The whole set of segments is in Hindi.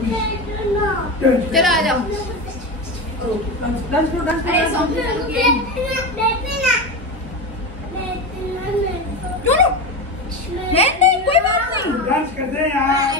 चलो आ जाओ। डांस करो डांस अरे करो सॉन्ग नहीं नहीं कोई बात नहीं। डांस करते हैं यार।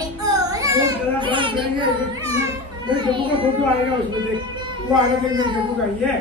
मेरे शब्बू का फ़ोटो आएगा उसमें देख। वो आगे देख मेरे शब्बू का ये।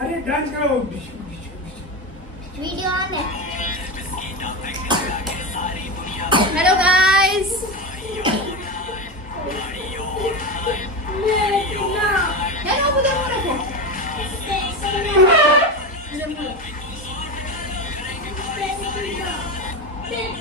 अरे डांस करो। वीडियो ऑन है।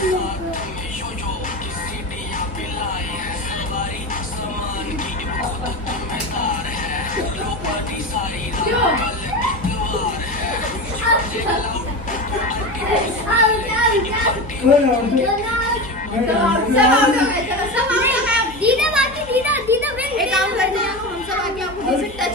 क्यों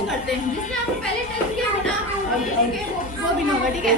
करते हैं। जिसने आपको पहले टच किया हो है वो वो भी होगा, ठीक है?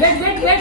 वेट वेट गेट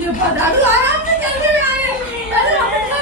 ये दादू आराम से चल रहे हैं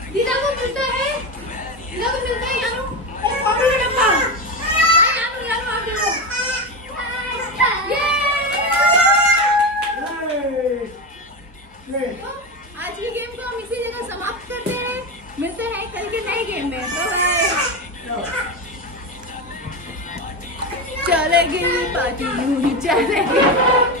चलेगी पार्टी यूँ ही चलेगी।